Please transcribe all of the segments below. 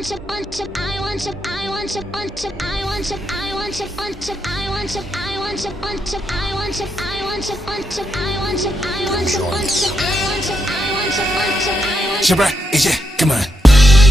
want you, want you, I want you, I want you, want you, I want you, I want you, want you, I want you, I want you, want you, I want you, I want you, want you, I want you, I want you, want you, I want you, I want you, want you, I want you. 제발 이제 그만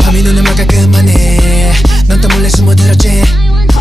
밤이 눈을 막아 그만해 넌또 몰래 숨어들었지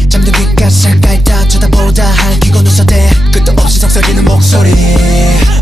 잠든 귓가에 잠깐 있다 쳐다보다 할기고 눈썹대 끝도 없이 속삭이는 목소리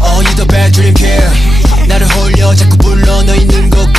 Oh you the bad dream kill 나를 홀려 자꾸 불러 너 있는 곳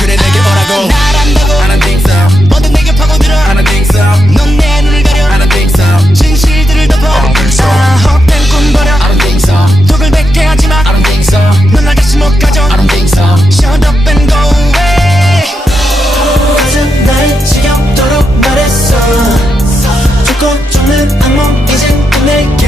죽는 악몽 이젠 끝낼게.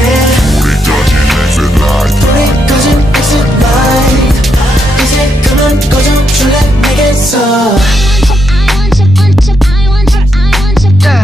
우리 꺼진 exit light. 이제 그만 꺼져 줄래 내게서. I want you, want you, I want you, I want you, I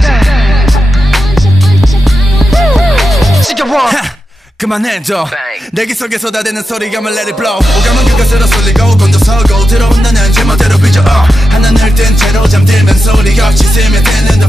want you, want you, I want you. 그만해 줘. 내기 속에 쏟아대는 소리감을 let it blow. 오감은 그것으로 쏠리고 곤두서고 들어온 나는 제멋대로 빚어 uh. 하나늘 뜬 채로 잠들면 소리 없이 스며드는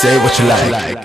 Say what you like.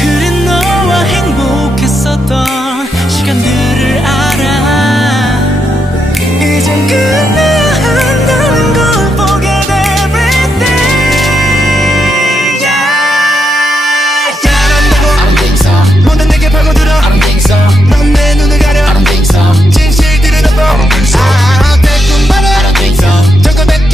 그래 너와 행복했었던 시간들을 알